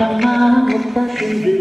பாட்டம்மா முத்த சிந்து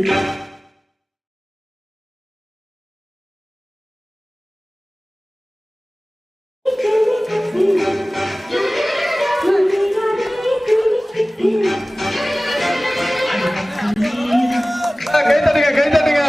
கை தட்டுங்க கை தட்டுங்க.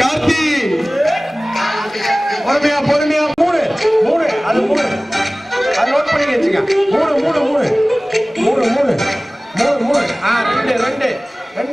கார்த்தி. பொறுமையா பொறுமையா மூணு மூணு அது மூணு அது நோட் பண்ணி வச்சுங்க மூணு மூணு மூணு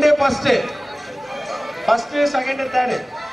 day first first second third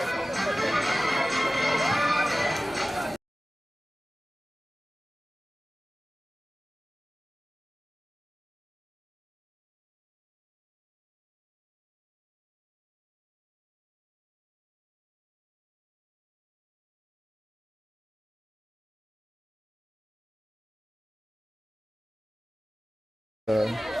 Yeah. Uh -huh.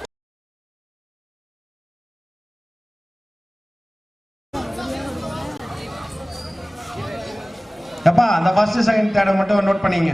எப்பா அந்த ஃபர்ஸ்ட் செகண்ட் தேர்டை மட்டும் நோட் பண்ணிங்க.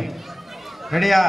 ரெடியா